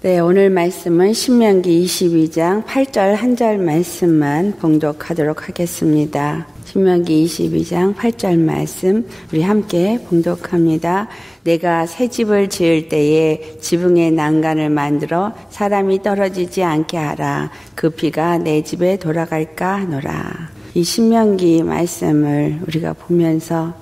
네, 오늘 말씀은 신명기 22장 8절 한 절 말씀만 봉독하도록 하겠습니다. 신명기 22장 8절 말씀 우리 함께 봉독합니다. 내가 새 집을 지을 때에 지붕의 난간을 만들어 사람이 떨어지지 않게 하라. 그 피가 내 집에 돌아갈까 하노라. 이 신명기 말씀을 우리가 보면서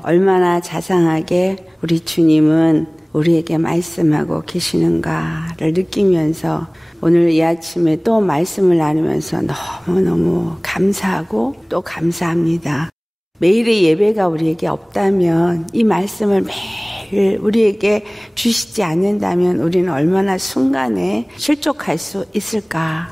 얼마나 자상하게 우리 주님은 우리에게 말씀하고 계시는가를 느끼면서 오늘 이 아침에 또 말씀을 나누면서 너무너무 감사하고 또 감사합니다. 매일의 예배가 우리에게 없다면 이 말씀을 매일 우리에게 주시지 않는다면 우리는 얼마나 순간에 실족할 수 있을까.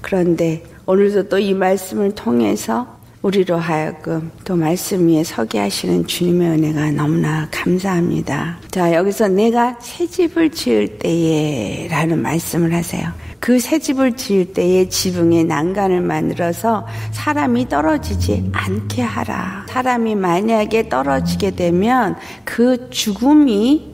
그런데 오늘도 또 이 말씀을 통해서 우리로 하여금 또 말씀 위에 서게 하시는 주님의 은혜가 너무나 감사합니다. 자, 여기서 내가 새 집을 지을 때에 라는 말씀을 하세요. 그 새 집을 지을 때에 지붕에 난간을 만들어서 사람이 떨어지지 않게 하라. 사람이 만약에 떨어지게 되면 그 죽음이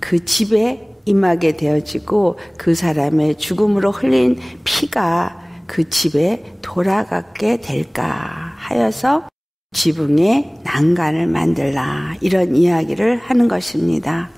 그 집에 임하게 되어지고 그 사람의 죽음으로 흘린 피가 그 집에 돌아가게 될까 하여서 지붕에 난간을 만들라 이런 이야기를 하는 것입니다.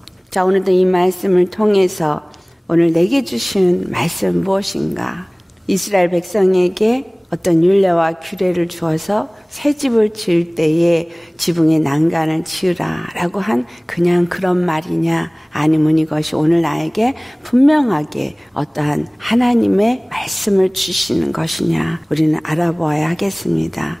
자 오늘도 이 말씀을 통해서 오늘 내게 주시는 말씀 무엇인가? 이스라엘 백성에게 어떤 율례와 규례를 주어서 새 집을 지을 때에 지붕에 난간을 지으라라고 한 그냥 그런 말이냐 아니면 이것이 오늘 나에게 분명하게 어떠한 하나님의 말씀을 주시는 것이냐 우리는 알아보아야 하겠습니다.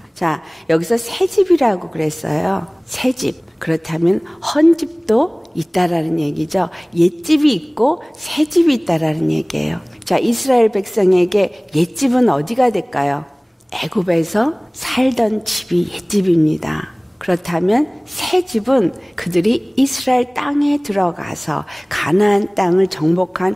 자 여기서 새 집이라고 그랬어요. 새 집. 그렇다면 헌 집도 있다라는 얘기죠. 옛 집이 있고 새 집이 있다라는 얘기예요. 자, 이스라엘 백성에게 옛집은 어디가 될까요? 애굽에서 살던 집이 옛집입니다. 그렇다면 새 집은 그들이 이스라엘 땅에 들어가서 가나안 땅을 정복한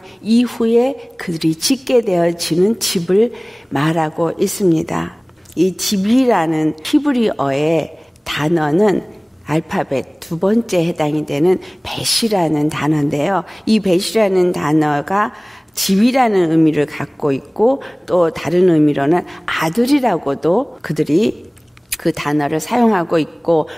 이후에 그들이 짓게 되어지는 집을 말하고 있습니다. 이 집이라는 히브리어의 단어는 알파벳 두 번째 해당이 되는 배시라는 단어인데요. 이 배시라는 단어가 집이라는 의미를 갖고 있고 또 다른 의미로는 아들이라고도 그들이 그 단어를 사용하고 있고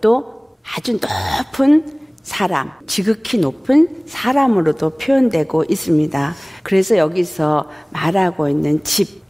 또 아주 높은 사람, 지극히 높은 사람으로도 표현되고 있습니다. 그래서 여기서 말하고 있는 집,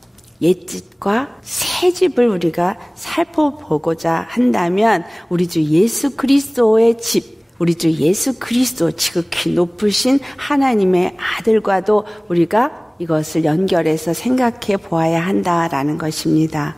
옛집과 새 집을 우리가 살펴보고자 한다면 우리 주 예수 그리스도의 집, 우리 주 예수 그리스도 지극히 높으신 하나님의 아들과도 우리가 이것을 연결해서 생각해 보아야 한다라는 것입니다.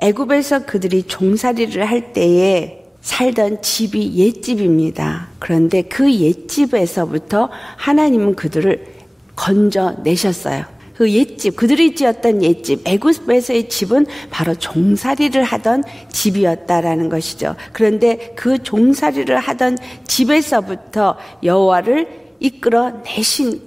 애굽에서 그들이 종살이를 할 때에 살던 집이 옛집입니다. 그런데 그 옛집에서부터 하나님은 그들을 건져내셨어요. 그 옛집, 그들이 지었던 옛집, 애굽에서의 집은 바로 종살이를 하던 집이었다라는 것이죠. 그런데 그 종살이를 하던 집에서부터 여호와를 이끌어 내신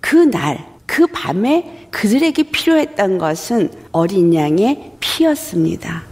그 날, 그 밤에 그들에게 필요했던 것은 어린 양의 피였습니다.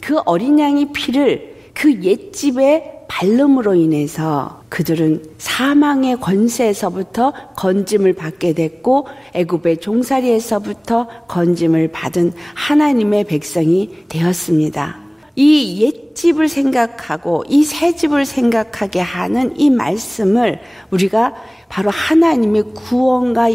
그 어린 양의 피를 그 옛집에 발름으로 인해서 그들은 사망의 권세에서부터 건짐을 받게 됐고 애굽의 종살이에서부터 건짐을 받은 하나님의 백성이 되었습니다. 이 옛집을 생각하고 이 새집을 생각하게 하는 이 말씀을 우리가 바로 하나님의 구원과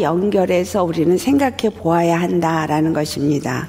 연결해서 우리는 생각해 보아야 한다라는 것입니다.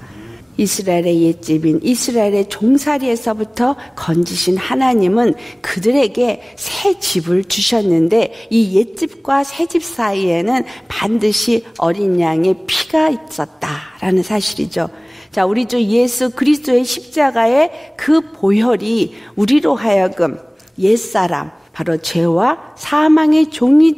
이스라엘의 옛집인 이스라엘의 종살이에서부터 건지신 하나님은 그들에게 새 집을 주셨는데 이 옛집과 새 집 사이에는 반드시 어린 양의 피가 있었다라는 사실이죠. 자, 우리 주 예수 그리스도의 십자가의 그 보혈이 우리로 하여금 옛사람, 바로 죄와 사망의 종이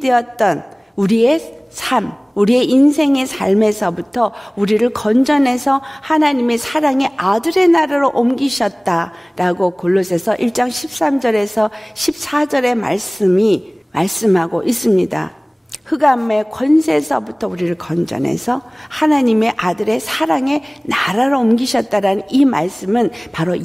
되었던 우리의 삶, 우리의 인생의 삶에서부터 우리를 건져내서 하나님의 사랑의 아들의 나라로 옮기셨다라고 골로새서 1장 13절에서 14절의 말씀이 말씀하고 있습니다. 흑암의 권세에서부터 우리를 건져내서 하나님의 아들의 사랑의 나라로 옮기셨다라는 이 말씀은 바로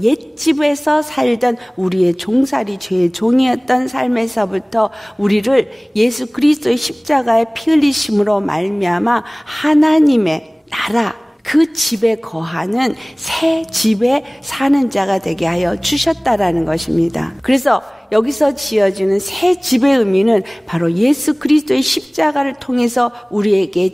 옛집에서 살던 우리의 종살이 죄의 종이었던 삶에서부터 우리를 예수 그리스도의 십자가의 피 흘리심으로 말미암아 하나님의 나라 그 집에 거하는 새 집에 사는 자가 되게 하여 주셨다라는 것입니다. 그래서 여기서 지어지는 새 집의 의미는 바로 예수 그리스도의 십자가를 통해서 우리에게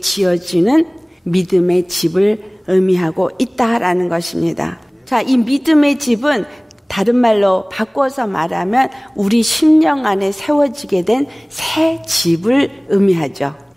지어지는 믿음의 집을 의미하고 있다라는 것입니다. 자, 이 믿음의 집은 다른 말로 바꿔서 말하면 우리 심령 안에 세워지게 된 새 집을 의미하죠.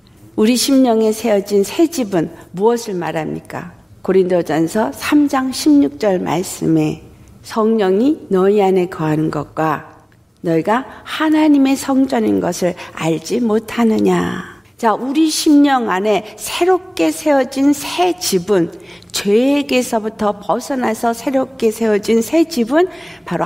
우리 심령에 세워진 새 집은 무엇을 말합니까? 고린도전서 3장 16절 말씀에 성령이 너희 안에 거하는 것과 너희가 하나님의 성전인 것을 알지 못하느냐. 자, 우리 심령 안에 새롭게 세워진 새 집은 죄에게서부터 벗어나서 새롭게 세워진 새 집은 바로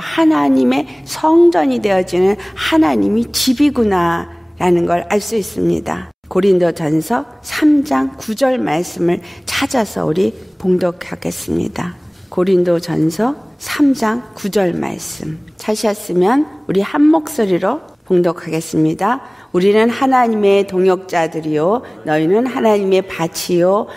하나님의 성전이 되어지는 하나님이 집이구나 라는 걸 알 수 있습니다. 고린도 전서 3장 9절 말씀을 찾아서 우리 봉독하겠습니다. 고린도 전서 3장 9절 말씀. 찾으셨으면 우리 한 목소리로 봉독하겠습니다. 우리는 하나님의 동역자들이요. 너희는 하나님의 밭이요.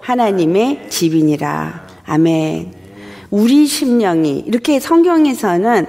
하나님의 집이니라. 아멘. 우리 심령이, 이렇게 성경에서는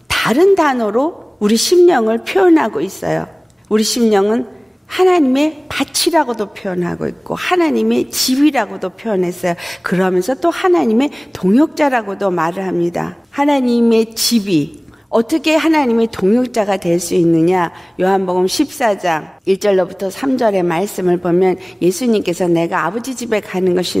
다른 단어로 우리 심령을 표현하고 있어요. 우리 심령은 하나님의 밭이라고도 표현하고 있고 하나님의 집이라고도 표현했어요. 그러면서 또 하나님의 동역자라고도 말을 합니다. 하나님의 집이 어떻게 하나님의 동역자가 될 수 있느냐? 요한복음 14장 1절로부터 3절의 말씀을 보면 예수님께서 내가 아버지 집에 가는 것이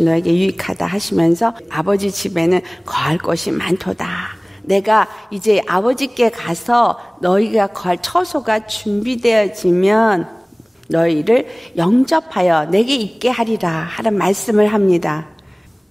너에게 유익하다 하시면서 아버지 집에는 거할 것이 많도다. 내가 이제 아버지께 가서 너희가 거할 처소가 준비되어지면 너희를 영접하여 내게 있게 하리라 하는 말씀을 합니다.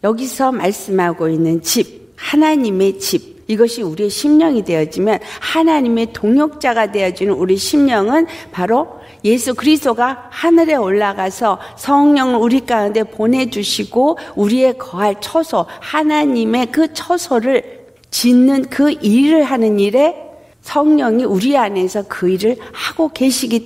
여기서 말씀하고 있는 집, 하나님의 집, 이것이 우리의 심령이 되어지면 하나님의 동역자가 되어지는 우리 심령은 바로 예수 그리스도가 하늘에 올라가서 성령을 우리 가운데 보내주시고 우리의 거할 처소, 하나님의 그 처소를 짓는 그 일을 하는 일에 성령이 우리 안에서 그 일을 하고 계시기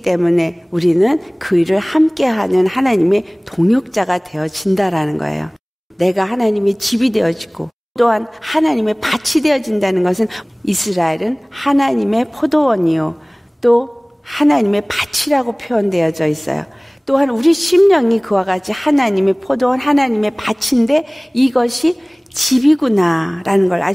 때문에 우리는 그 일을 함께하는 하나님의 동역자가 되어진다라는 거예요. 내가 하나님의 집이 되어지고 또한 하나님의 밭이 되어진다는 것은 이스라엘은 하나님의 포도원이요. 또 하나님의 밭이라고 표현되어져 있어요. 또한 우리 심령이 그와 같이 하나님의 포도원, 하나님의 밭인데 이것이 집이구나라는 걸 알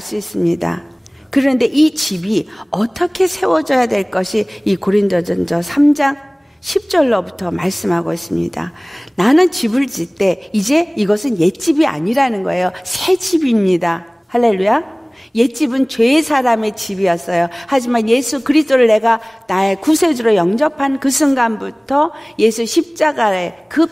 수 있습니다. 그런데 이 집이 어떻게 세워져야 될 것이 이 고린도전서 3장 10절로부터 말씀하고 있습니다. 나는 집을 짓 때 이제 이것은 옛집이 아니라는 거예요. 새 집입니다. 할렐루야. 옛집은 죄의 사람의 집이었어요. 하지만 예수 그리스도를 내가 나의 구세주로 영접한 그 순간부터 예수 십자가에 그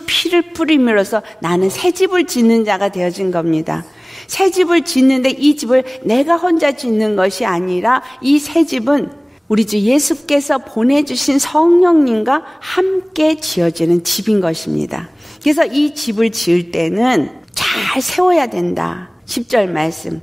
피를 뿌림으로써 나는 새 집을 짓는 자가 되어진 겁니다. 새 집을 짓는데 이 집을 내가 혼자 짓는 것이 아니라 이 새 집은 우리 주 예수께서 보내주신 성령님과 함께 지어지는 집인 것입니다. 그래서 이 집을 지을 때는 잘 세워야 된다. 10절 말씀.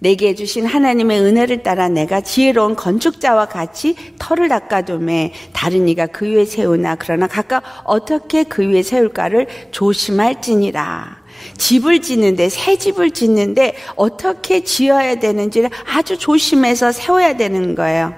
내게 주신 하나님의 은혜를 따라 내가 지혜로운 건축자와 같이 터를 닦아둠에 다른 이가 그 위에 세우나 그러나 각각 어떻게 그 위에 세울까를 조심할지니라. 집을 짓는데 새 집을 짓는데 어떻게 지어야 되는지를 아주 조심해서 세워야 되는 거예요.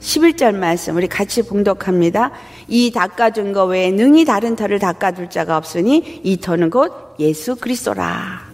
11절 말씀 우리 같이 봉독합니다. 이 닦아준 거 외에 능히 다른 터를 닦아둘 자가 없으니 이 터는 곧 예수 그리스도라.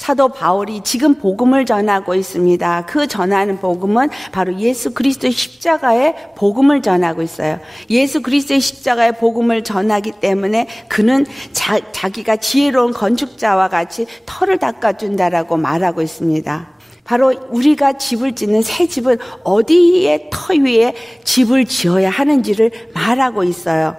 사도 바울이 지금 복음을 전하고 있습니다. 그 전하는 복음은 바로 예수 그리스도의 십자가의 복음을 전하고 있어요. 예수 그리스도의 십자가의 복음을 전하기 때문에 그는 자, 자기가 지혜로운 건축자와 같이 터를 닦아준다라고 말하고 있습니다. 바로 우리가 집을 짓는 새 집은 어디에 터 위에 집을 지어야 하는지를 말하고 있어요.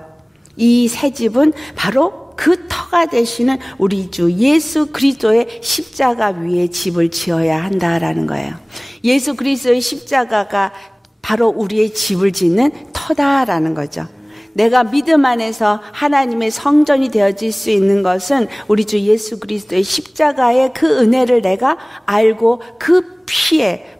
이 새 집은 바로 그 터가 되시는 우리 주 예수 그리스도의 십자가 위에 집을 지어야 한다라는 거예요. 예수 그리스도의 십자가가 바로 우리의 집을 짓는 터다라는 거죠. 내가 믿음 안에서 하나님의 성전이 되어질 수 있는 것은 우리 주 예수 그리스도의 십자가의 그 은혜를 내가 알고 그 피에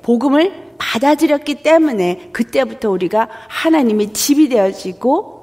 복음을 받아들였기 때문에 그때부터 우리가 하나님의 집이 되어지고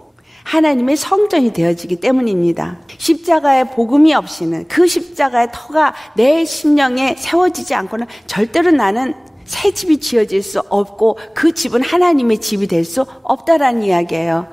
하나님의 성전이 되어지기 때문입니다. 십자가의 복음이 없이는 그 십자가의 터가 내 심령에 세워지지 않고는 절대로 나는 새 집이 지어질 수 없고 그 집은 하나님의 집이 될 수 없다라는 이야기예요.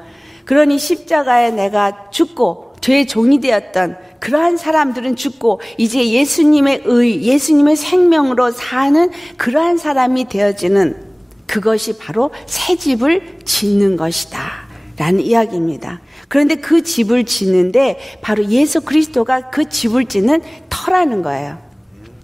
그러니 십자가에 내가 죽고 죄의 종이 되었던 그러한 사람들은 죽고 이제 예수님의 의, 예수님의 생명으로 사는 그러한 사람이 되어지는 그것이 바로 새 집을 짓는 것이다. 라는 이야기입니다. 그런데 그 집을 짓는데 바로 예수 그리스도가 그 집을 짓는 터라는 거예요.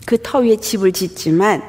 그 터 위에 집을 짓지만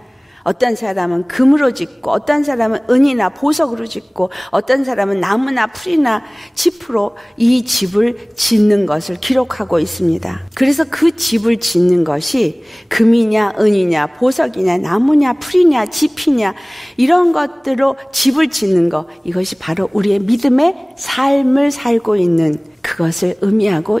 어떤 사람은 금으로 짓고 어떤 사람은 은이나 보석으로 짓고 어떤 사람은 나무나 풀이나 짚으로 이 집을 짓는 것을 기록하고 있습니다. 그래서 그 집을 짓는 것이 금이냐 은이냐 보석이냐 나무냐 풀이냐 짚이냐 이런 것들로 집을 짓는 것 이것이 바로 우리의 믿음의 삶을 살고 있는 그것을 의미하고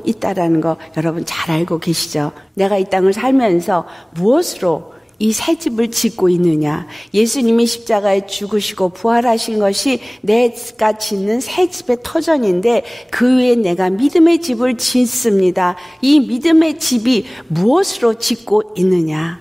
있다라는 거 여러분 잘 알고 계시죠? 내가 이 땅을 살면서 무엇으로 이새 집을 짓고 있느냐? 예수님이 십자가에 죽으시고 부활하신 것이 내가 짓는 새 집의 터전인데 그 위에 내가 믿음의 집을 짓습니다. 이 믿음의 집이 무엇으로 짓고 있느냐?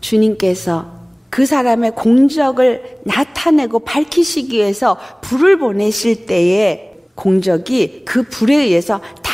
주님께서 그 사람의 공적을 나타내고 밝히시기 위해서 불을 보내실 때에 공적이 그 불에 의해서 다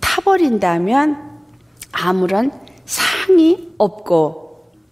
타버린다면 아무런 상이 없고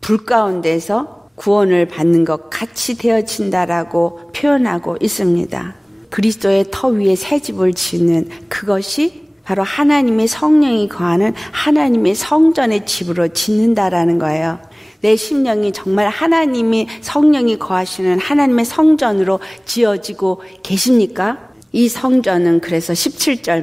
불 가운데서 구원을 받는 것 같이 되어진다라고 표현하고 있습니다. 그리스도의 터 위에 새 집을 짓는 그것이 바로 하나님의 성령이 거하는 하나님의 성전의 집으로 짓는다라는 거예요. 내 심령이 정말 하나님이 성령이 거하시는 하나님의 성전으로 지어지고 계십니까? 이 성전은 그래서 17절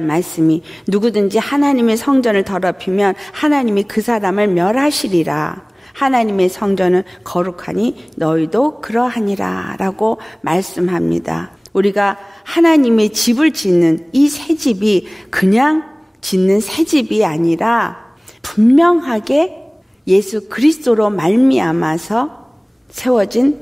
말씀이 누구든지 하나님의 성전을 더럽히면 하나님이 그 사람을 멸하시리라. 하나님의 성전은 거룩하니 너희도 그러하니라 라고 말씀합니다. 우리가 하나님의 집을 짓는 이 새 집이 그냥 짓는 새 집이 아니라 분명하게 예수 그리스도로 말미암아서 세워진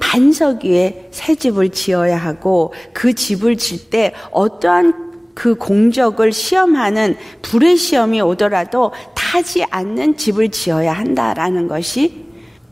반석 위에 새 집을 지어야 하고 그 집을 질 때 어떠한 그 공적을 시험하는 불의 시험이 오더라도 타지 않는 집을 지어야 한다라는 것이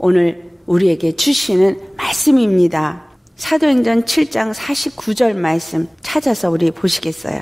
오늘 우리에게 주시는 말씀입니다. 사도행전 7장 49절 말씀 찾아서 우리 보시겠어요?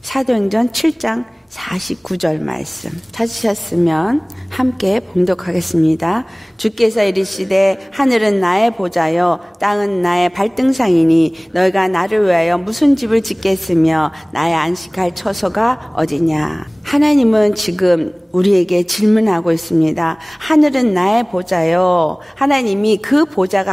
사도행전 7장 49절 말씀 찾으셨으면 함께 봉독하겠습니다. 주께서 이르시되 하늘은 나의 보좌여 땅은 나의 발등상이니 너희가 나를 위하여 무슨 집을 짓겠으며 나의 안식할 처소가 어디냐 하나님은 지금 우리에게 질문하고 있습니다. 하늘은 나의 보좌요. 하나님이 그 보좌가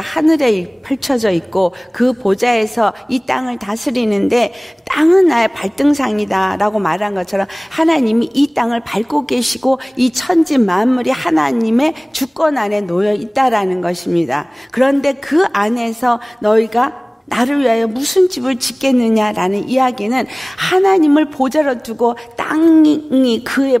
하늘에 펼쳐져 있고 그 보좌에서 이 땅을 다스리는데 땅은 나의 발등상이다 라고 말한 것처럼 하나님이 이 땅을 밟고 계시고 이 천지 만물이 하나님의 주권 안에 놓여 있다라는 것입니다. 그런데 그 안에서 너희가 나를 위하여 무슨 집을 짓겠느냐라는 이야기는 하나님을 보좌로 두고 땅이 그의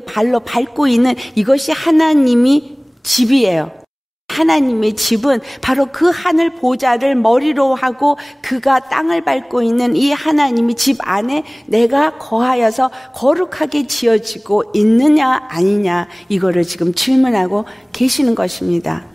발로 밟고 있는 이것이 하나님이 집이에요. 하나님의 집은 바로 그 하늘 보좌를 머리로 하고 그가 땅을 밟고 있는 이 하나님의 집 안에 내가 거하여서 거룩하게 지어지고 있느냐 아니냐 이거를 지금 질문하고 계시는 것입니다.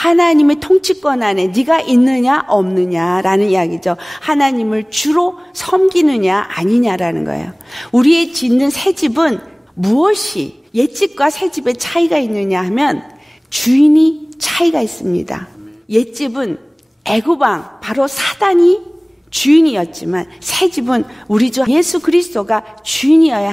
하나님의 통치권 안에 네가 있느냐 없느냐라는 이야기죠. 하나님을 주로 섬기느냐 아니냐라는 거예요. 우리의 짓는 새 집은 무엇이 옛집과 새 집의 차이가 있느냐 하면 주인이 차이가 있습니다. 옛집은 애구방 바로 사단이 주인이었지만 새 집은 우리 주 예수 그리스도가 주인이어야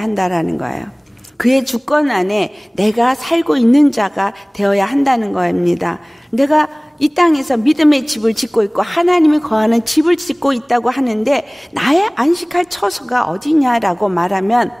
한다라는 거예요. 그의 주권 안에 내가 살고 있는 자가 되어야 한다는 겁니다. 내가 이 땅에서 믿음의 집을 짓고 있고 하나님이 거하는 집을 짓고 있다고 하는데 나의 안식할 처소가 어디냐라고 말하면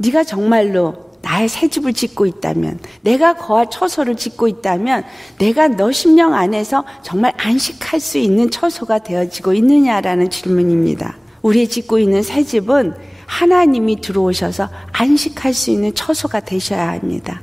네가 정말로 나의 새 집을 짓고 있다면 내가 거할 처소를 짓고 있다면 내가 너 심령 안에서 정말 안식할 수 있는 처소가 되어지고 있느냐라는 질문입니다. 우리 짓고 있는 새 집은 하나님이 들어오셔서 안식할 수 있는 처소가 되셔야 합니다.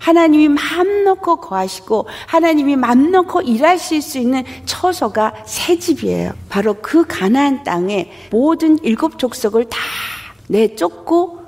하나님이 마음 놓고 거하시고 하나님이 마음 놓고 일하실 수 있는 처소가 새 집이에요. 바로 그 가나안 땅에 모든 일곱 족속을 다 내쫓고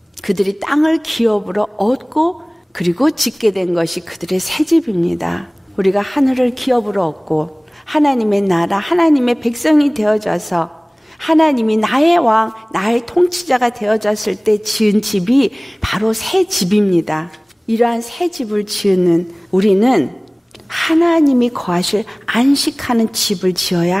그들이 땅을 기업으로 얻고 그리고 짓게 된 것이 그들의 새 집입니다. 우리가 하늘을 기업으로 얻고 하나님의 나라, 하나님의 백성이 되어져서 하나님이 나의 왕, 나의 통치자가 되어졌을 때 지은 집이 바로 새 집입니다. 이러한 새 집을 지으는 우리는 하나님이 거하실 안식하는 집을 지어야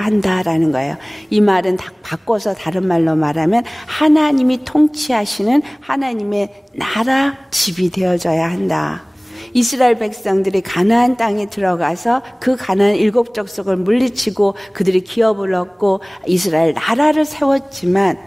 한다라는 거예요. 이 말은 바꿔서 다른 말로 말하면 하나님이 통치하시는 하나님의 나라 집이 되어져야 한다. 이스라엘 백성들이 가나안 땅에 들어가서 그 가나안 일곱 족속을 물리치고 그들이 기업을 얻고 이스라엘 나라를 세웠지만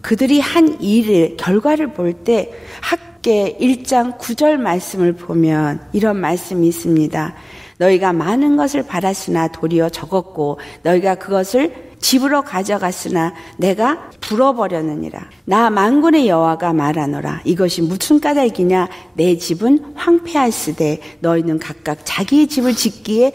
그들이 한 일을 결과를 볼때 함께 1장 9절 말씀을 보면 이런 말씀이 있습니다. 너희가 많은 것을 받았으나 도리어 적었고 너희가 그것을 집으로 가져갔으나 내가 불어버렸느니라. 나 만군의 여호와가 말하노라. 이것이 무슨 까닭이냐? 내 집은 황폐하시되 너희는 각각 자기의 집을 짓기에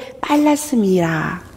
빨랐음이라.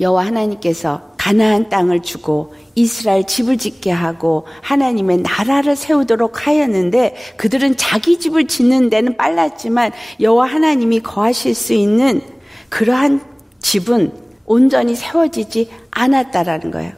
여호와 하나님께서 가나안 땅을 주고 이스라엘 집을 짓게 하고 하나님의 나라를 세우도록 하였는데 그들은 자기 집을 짓는 데는 빨랐지만 여호와 하나님이 거하실 수 있는 그러한 집은 온전히 세워지지 않았다라는 거예요.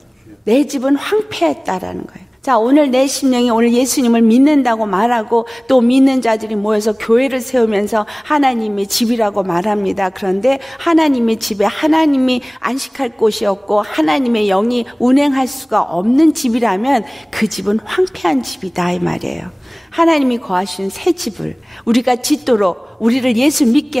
내 집은 황폐했다라는 거예요. 자, 오늘 내 심령이 오늘 예수님을 믿는다고 말하고 또 믿는 자들이 모여서 교회를 세우면서 하나님의 집이라고 말합니다. 그런데 하나님의 집에 하나님이 안식할 곳이 없고 하나님의 영이 운행할 수가 없는 집이라면 그 집은 황폐한 집이다 이 말이에요. 하나님이 거하시는 새 집을 우리가 짓도록 우리를 예수 믿게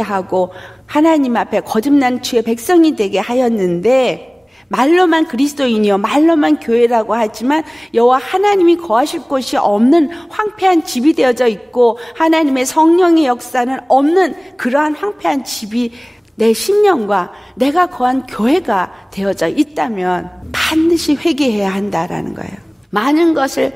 하고 하나님 앞에 거듭난 주의 백성이 되게 하였는데 말로만 그리스도인이요 말로만 교회라고 하지만 여호와 하나님이 거하실 곳이 없는 황폐한 집이 되어져 있고 하나님의 성령의 역사는 없는 그러한 황폐한 집이 내 심령과 내가 거한 교회가 되어져 있다면 반드시 회개해야 한다라는 거예요. 많은 것을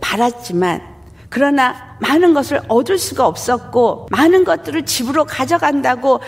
바랐지만 그러나 많은 것을 얻을 수가 없었고 많은 것들을 집으로 가져간다고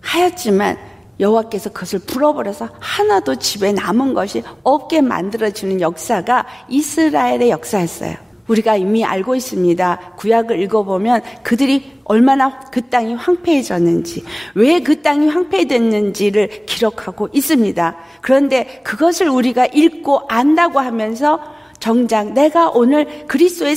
하였지만 여호와께서 그것을 불어버려서 하나도 집에 남은 것이 없게 만들어지는 역사가 이스라엘의 역사였어요. 우리가 이미 알고 있습니다. 구약을 읽어보면 그들이 얼마나 그 땅이 황폐해졌는지, 왜 그 땅이 황폐됐는지를 기록하고 있습니다. 그런데 그것을 우리가 읽고 안다고 하면서 정작 내가 오늘 그리스도의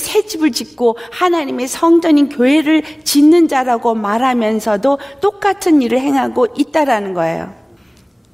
새 집을 짓고 하나님의 성전인 교회를 짓는 자라고 말하면서도 똑같은 일을 행하고 있다라는 거예요.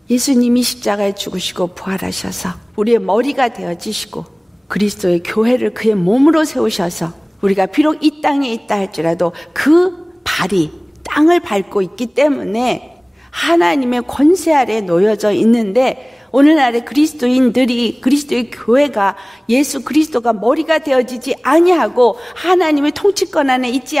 예수님이 십자가에 죽으시고 부활하셔서 우리의 머리가 되어지시고 그리스도의 교회를 그의 몸으로 세우셔서 우리가 비록 이 땅에 있다 할지라도 그 발이 땅을 밟고 있기 때문에 하나님의 권세 아래 놓여져 있는데 오늘날의 그리스도인들이 그리스도의 교회가 예수 그리스도가 머리가 되어지지 아니하고 하나님의 통치권 안에 있지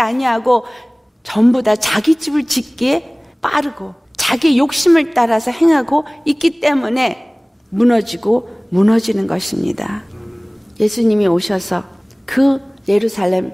아니하고 전부 다 자기 집을 짓기에 빠르고 자기 욕심을 따라서 행하고 있기 때문에 무너지고 무너지는 것입니다. 예수님이 오셔서 그 예루살렘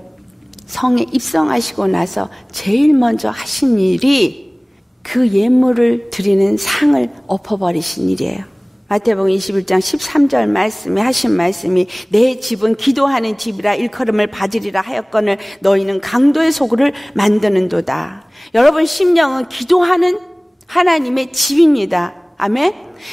성에 입성하시고 나서 제일 먼저 하신 일이 그 예물을 드리는 상을 엎어버리신 일이에요. 마태복음 21장 13절 말씀에 하신 말씀이 내 집은 기도하는 집이라 일컬음을 받으리라 하였거늘 너희는 강도의 소굴을 만드는도다. 여러분 심령은 기도하는 하나님의 집입니다. 아멘.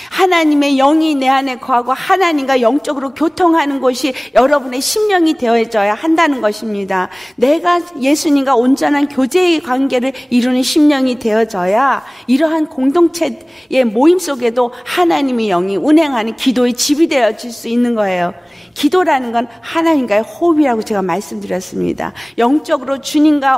하나님의 영이 내 안에 거하고 하나님과 영적으로 교통하는 곳이 여러분의 심령이 되어져야 한다는 것입니다. 내가 예수님과 온전한 교제의 관계를 이루는 심령이 되어져야 이러한 공동체의 모임 속에도 하나님의 영이 운행하는 기도의 집이 되어질 수 있는 거예요. 기도라는 건 하나님과의 호흡이라고 제가 말씀드렸습니다. 영적으로 주님과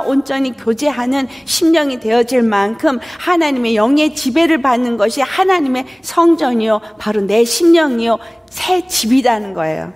온전히 교제하는 심령이 되어질 만큼 하나님의 영의 지배를 받는 것이 하나님의 성전이요. 바로 내 심령이요. 새 집이라는 거예요.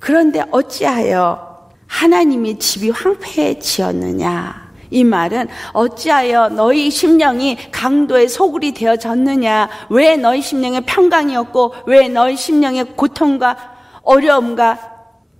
그런데 어찌하여 하나님의 집이 황폐해지었느냐? 이 말은 어찌하여 너희 심령이 강도의 소굴이 되어졌느냐? 왜 너희 심령의 평강이었고 왜 너희 심령의 고통과 어려움과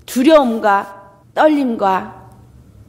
두려움과 떨림과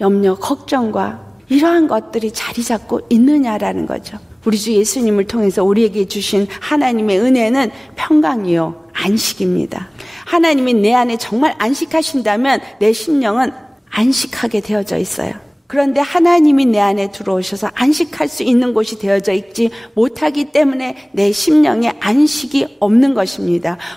염려, 걱정과 이러한 것들이 자리 잡고 있느냐라는 거죠. 우리 주 예수님을 통해서 우리에게 주신 하나님의 은혜는 평강이요, 안식입니다. 하나님이 내 안에 정말 안식하신다면 내 심령은 안식하게 되어져 있어요. 그런데 하나님이 내 안에 들어오셔서 안식할 수 있는 곳이 되어져 있지 못하기 때문에 내 심령에 안식이 없는 것입니다.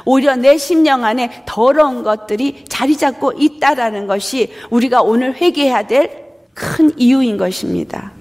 오히려 내 심령 안에 더러운 것들이 자리 잡고 있다라는 것이 우리가 오늘 회개해야 될 큰 이유인 것입니다.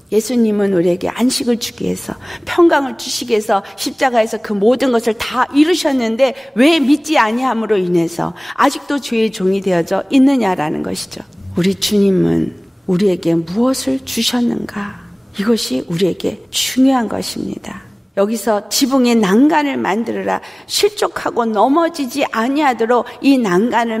예수님은 우리에게 안식을 주기 위해서 평강을 주시기 위해서 십자가에서 그 모든 것을 다 이루셨는데 왜 믿지 아니함으로 인해서 아직도 죄의 종이 되어져 있느냐라는 것이죠. 우리 주님은 우리에게 무엇을 주셨는가? 이것이 우리에게 중요한 것입니다. 여기서 지붕에 난간을 만들어라 실족하고 넘어지지 아니하도록 이 난간을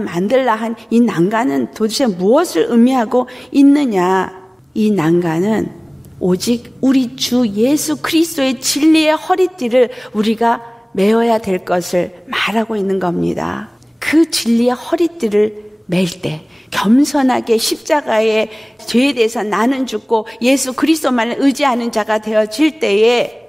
만들라 한 이 난간은 도대체 무엇을 의미하고 있느냐? 이 난간은 오직 우리 주 예수 그리스도의 진리의 허리띠를 우리가 메어야 될 것을 말하고 있는 겁니다. 그 진리의 허리띠를 맬 때, 겸손하게 십자가의 죄에 대해서 나는 죽고 예수 그리스도만을 의지하는 자가 되어질 때에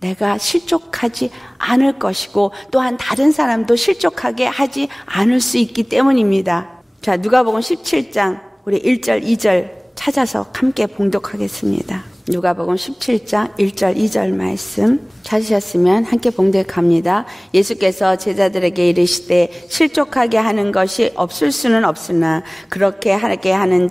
내가 실족하지 않을 것이고 또한 다른 사람도 실족하게 하지 않을 수 있기 때문입니다. 자, 누가복음 17장 우리 1절, 2절 찾아서 함께 봉독하겠습니다. 누가복음 17장 1절 2절 말씀 찾으셨으면 함께 봉독합니다. 예수께서 제자들에게 이르시되 실족하게 하는 것이 없을 수는 없으나 그렇게 하게 하는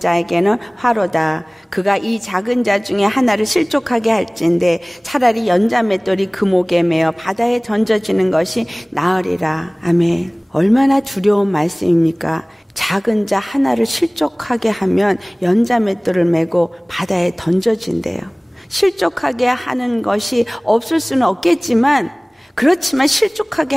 자에게는 화로다. 그가 이 작은 자 중에 하나를 실족하게 할진데 차라리 연자맷돌이 그 목에 매어 바다에 던져지는 것이 나으리라. 아멘. 얼마나 두려운 말씀입니까? 작은 자 하나를 실족하게 하면 연자맷돌을 메고 바다에 던져진대요. 실족하게 하는 것이 없을 수는 없겠지만 그렇지만 실족하게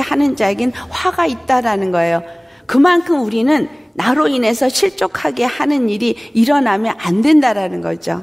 하는 자에겐 화가 있다라는 거예요. 그만큼 우리는 나로 인해서 실족하게 하는 일이 일어나면 안 된다라는 거죠.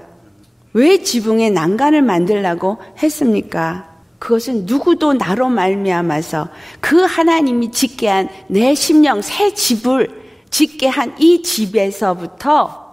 왜 지붕에 난간을 만들라고 했습니까? 그것은 누구도 나로 말미암아서 그 하나님이 짓게 한 내 심령 새 집을 짓게 한 이 집에서부터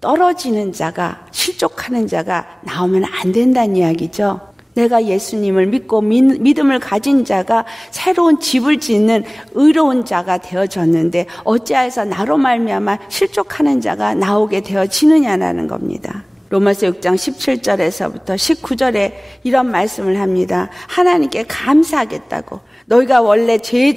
떨어지는 자가, 실족하는 자가 나오면 안 된다는 이야기죠. 내가 예수님을 믿고 믿음을 가진 자가 새로운 집을 짓는 의로운 자가 되어졌는데 어찌하여서 나로 말미암아 실족하는 자가 나오게 되어지느냐라는 겁니다. 로마서 6장 17절에서부터 19절에 이런 말씀을 합니다. 하나님께 감사하겠다고 너희가 원래 죄의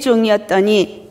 종이었더니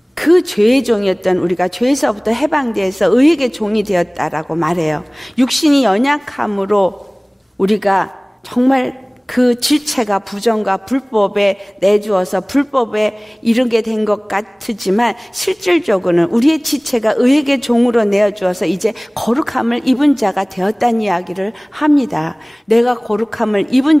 그 죄의 종이었던 우리가 죄에서부터 해방돼서 의에게 종이 되었다라고 말해요. 육신이 연약함으로 우리가 정말 그 질체가 부정과 불법에 내주어서 불법에 이르게 된 것 같지만 실질적으로는 우리의 지체가 의에게 종으로 내어주어서 이제 거룩함을 입은 자가 되었다는 이야기를 합니다. 내가 거룩함을 입은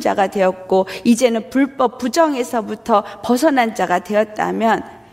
자가 되었고 이제는 불법 부정에서부터 벗어난 자가 되었다면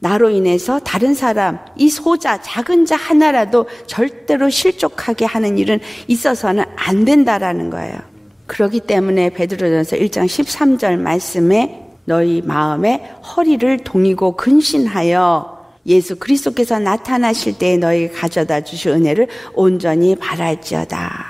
나로 인해서 다른 사람, 이 소자, 작은 자 하나라도 절대로 실족하게 하는 일은 있어서는 안 된다라는 거예요. 그렇기 때문에 베드로전서 1장 13절 말씀에 너희 마음에 허리를 동이고 근신하여 예수 그리스도께서 나타나실 때에 너희 가져다 주실 은혜를 온전히 바랄지어다.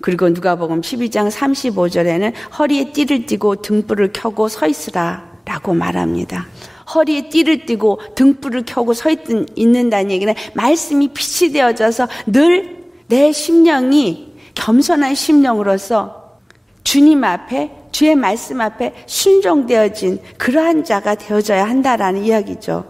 그리고 누가복음 12장 35절에는 허리에 띠를 띠고 등불을 켜고 서 있으라라고 말합니다. 허리에 띠를 띠고 등불을 켜고 서 있는다는 얘기는 말씀이 빛이 되어져서 늘 내 심령이 겸손한 심령으로서 주님 앞에 주의 말씀 앞에 순종되어진 그러한 자가 되어져야 한다라는 이야기죠.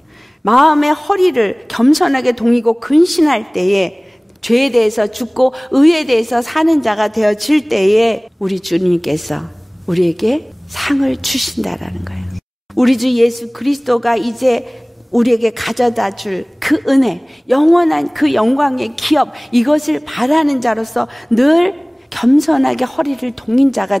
마음의 허리를 겸손하게 동이고 근신할 때에 죄에 대해서 죽고 의에 대해서 사는 자가 되어질 때에 우리 주님께서 우리에게 상을 주신다라는 거예요. 우리 주 예수 그리스도가 이제 우리에게 가져다 줄 그 은혜, 영원한 그 영광의 기업, 이것을 바라는 자로서 늘 겸손하게 허리를 동인 자가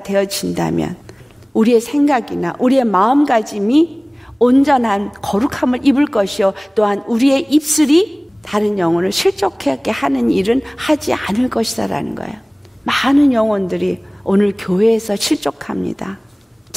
되어진다면 우리의 생각이나 우리의 마음가짐이 온전한 거룩함을 입을 것이요. 또한 우리의 입술이 다른 영혼을 실족하게 하는 일은 하지 않을 것이다라는 거예요. 많은 영혼들이 오늘 교회에서 실족합니다.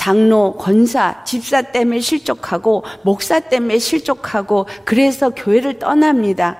장로, 권사, 집사 때문에 실족하고 목사 때문에 실족하고 그래서 교회를 떠납니다.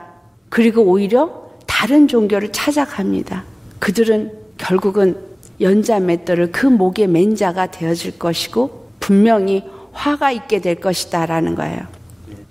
그리고 오히려 다른 종교를 찾아갑니다. 그들은 결국은 연자 맷돌을 그 목에 맨 자가 되어질 것이고 분명히 화가 있게 될 것이다라는 거예요.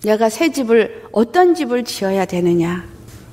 내가 새 집을 어떤 집을 지어야 되느냐?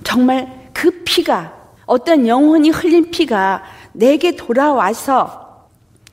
정말 그 피가 어떤 영혼이 흘린 피가 내게 돌아와서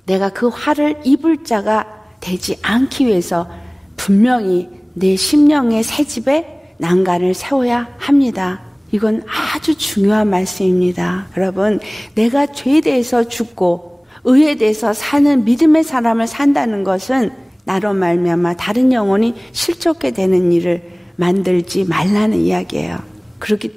내가 그 화를 입을 자가 되지 않기 위해서 분명히 내 심령의 새 집에 난간을 세워야 합니다. 이건 아주 중요한 말씀입니다. 여러분, 내가 죄에 대해서 죽고 의에 대해서 사는 믿음의 사람을 산다는 것은 나로 말미암아 다른 영혼이 실족게 되는 일을 만들지 말라는 이야기예요. 그렇기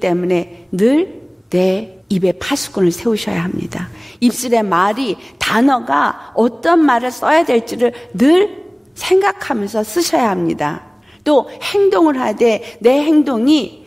때문에 늘 내 입에 파수꾼을 세우셔야 합니다. 입술의 말이 단어가 어떤 말을 써야 될지를 늘 생각하면서 쓰셔야 합니다. 또 행동을 하되 내 행동이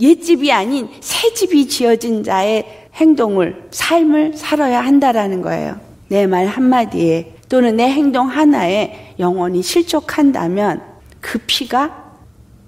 옛집이 아닌 새 집이 지어진 자의 행동을 삶을 살아야 한다라는 거예요. 내 말 한마디에 또는 내 행동 하나에 영원히 실족한다면 그 피가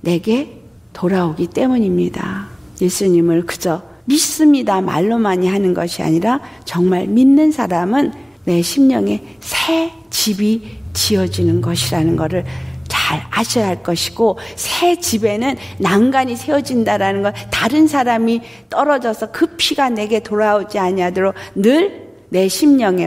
내게 돌아오기 때문입니다. 예수님을 그저 믿습니다 말로만이 하는 것이 아니라 정말 믿는 사람은 내 심령에 새 집이 지어지는 것이라는 것을 잘 아셔야 할 것이고 새 집에는 난간이 세워진다라는 것 다른 사람이 떨어져서 그 피가 내게 돌아오지 아니하도록 늘 내 심령의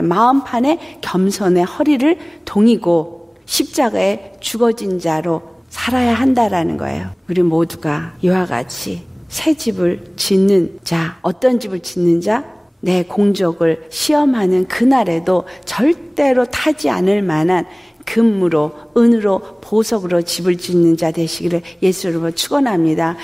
마음판에 겸손의 허리를 동이고 십자가에 죽어진 자로 살아야 한다라는 거예요. 우리 모두가 이와 같이 새 집을 짓는 자, 어떤 집을 짓는 자, 내 공적을 시험하는 그날에도 절대로 타지 않을 만한 금으로 은으로 보석으로 집을 짓는 자 되시기를 예수로 축원합니다.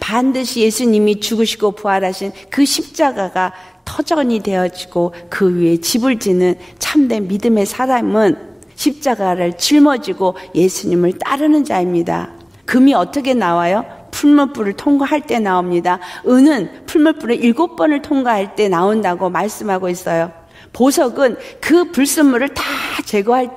반드시 예수님이 죽으시고 부활하신 그 십자가가 터전이 되어지고 그 위에 집을 짓는 참된 믿음의 사람은 십자가를 짊어지고 예수님을 따르는 자입니다. 금이 어떻게 나와요? 풀물불을 통과할 때 나옵니다. 은은 풀물불을 일곱 번을 통과할 때 나온다고 말씀하고 있어요. 보석은 그 불순물을 다 제거할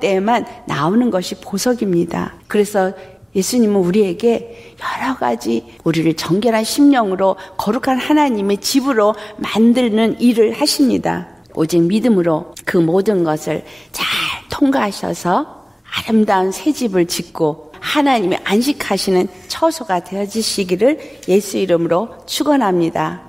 때에만 나오는 것이 보석입니다. 그래서 예수님은 우리에게 여러 가지 우리를 정결한 심령으로 거룩한 하나님의 집으로 만드는 일을 하십니다. 오직 믿음으로 그 모든 것을 잘 통과하셔서 아름다운 새 집을 짓고 하나님의 안식하시는 처소가 되어지시기를 예수 이름으로 축원합니다.